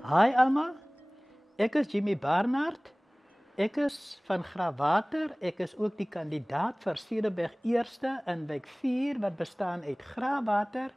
Hi almal. Ek is Jimmy Barnard. Ek is van Graafwater. Ek is ook die kandidaat vir Cederberg Eerste in wijk 4 wat bestaan uit Graafwater,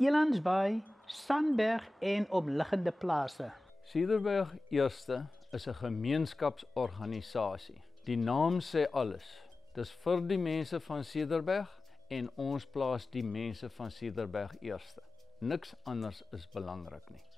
Elandsbaai, Sandberg en omliggende plase. Cederberg Eerste is 'n gemeenskapsorganisasie. Die naam sê alles. Dis vir die mense van Cederberg en ons plaas die mense van Cederberg Eerste. Niks anders is belangrik nie.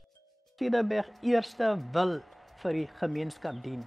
Cederberg Eerste wil vir die gemeenskap dien.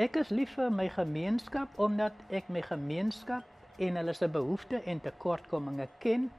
Ek is lief vir my gemeenskap omdat ek my gemeenskap en hulle se behoeftes en tekortkominge ken.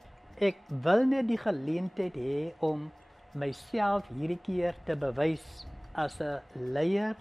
Ek wil net die geleentheid hê om myself hierdie keer te bewys as 'n leier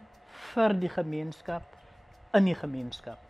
vir die gemeenskap in die gemeenskap.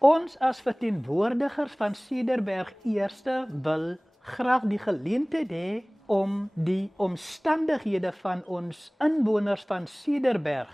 Ons as verteenwoordigers van Cederberg Eerste wil graag die geleentheid hê om die omstandighede van ons inwoners van Cederberg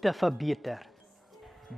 te verbeter.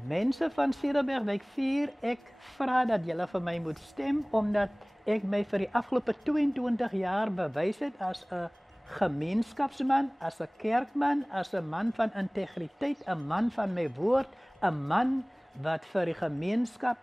Mense van Cederberg wijk 4, ek vra dat julle vir my moet stem omdat ek my vir die afgelope 22 jaar bewys het as 'n gemeenskapsman, as 'n kerkman, as 'n man van integriteit, 'n man van my woord, 'n man wat vir die gemeenskap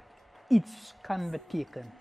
iets kan beteken.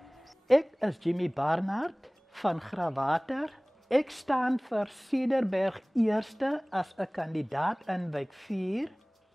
Ek is Jimmy Barnard van Grawater. Ek staan vir Cederberg Eerste as 'n kandidaat in wijk 4.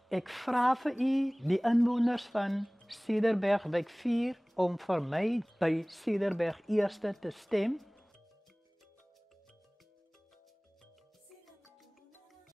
Ek vra vir u, die inwoners van Cederberg wijk 4 om vir my by Cederberg Eerste te stem